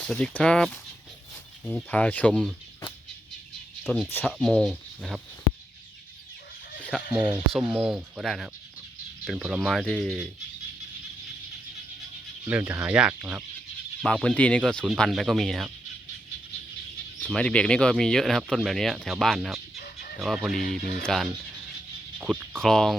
สวัสดีครับนี่พาชมต้นชะโมงนะครับ ชะโมงส้มโมงก็ได้นะครับ เป็นผลไม้ที่ เริ่มจะหายากนะครับ บางพื้นที่นี่ก็สูญพันธุ์ไปก็มีนะครับ สมัยเด็กๆนี่ก็มีเยอะนะครับ ต้นแบบนี้แถวบ้านนะครับ แต่ว่าพอดีมีการขุดคลอง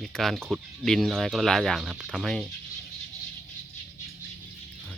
มีการขุดดินอะไรก็หลายอย่างนะครับทำให้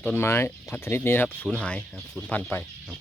ต้นไม้พันชนิดนี้ครับสูญหายครับสูญพันธุ์ไปครับ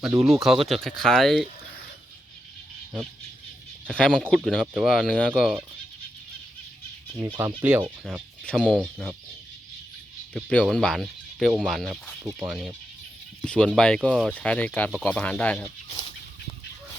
มาดูลูกเขาก็จะคล้ายๆครับคล้ายๆมังคุดอยู่นะครับ แต่ว่าเนื้อก็มีความเปรี้ยวนะครับชะโมงนะครับเปรี้ยวหวานๆเปรี้ยวอมหวานนะครับลูกประมาณนี้ครับส่วนใบก็ใช้ในการประกอบอาหารได้นะครับ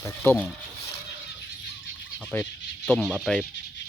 ไปต้ม เอาไปต้มเอาไป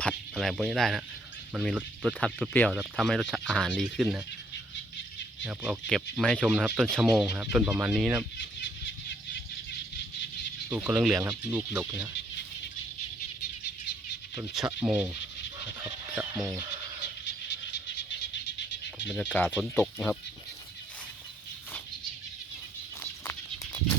ผัดอะไรพวกนี้ได้นะ มันมีรสรสชาติเปรี้ยวๆครับทำให้รสชาติอาหารดีขึ้นนะครับเอาเก็บมาให้ชมนะครับ ต้นชะโมงครับ ต้นประมาณนี้นะครับลูกก็เหลืองๆครับ ลูกดกนะต้นชะโมงนะครับชะโมงบรรยากาศฝนตกนะครับ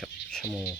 กับชะโมง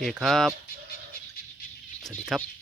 เคครับ สวัสดีครับ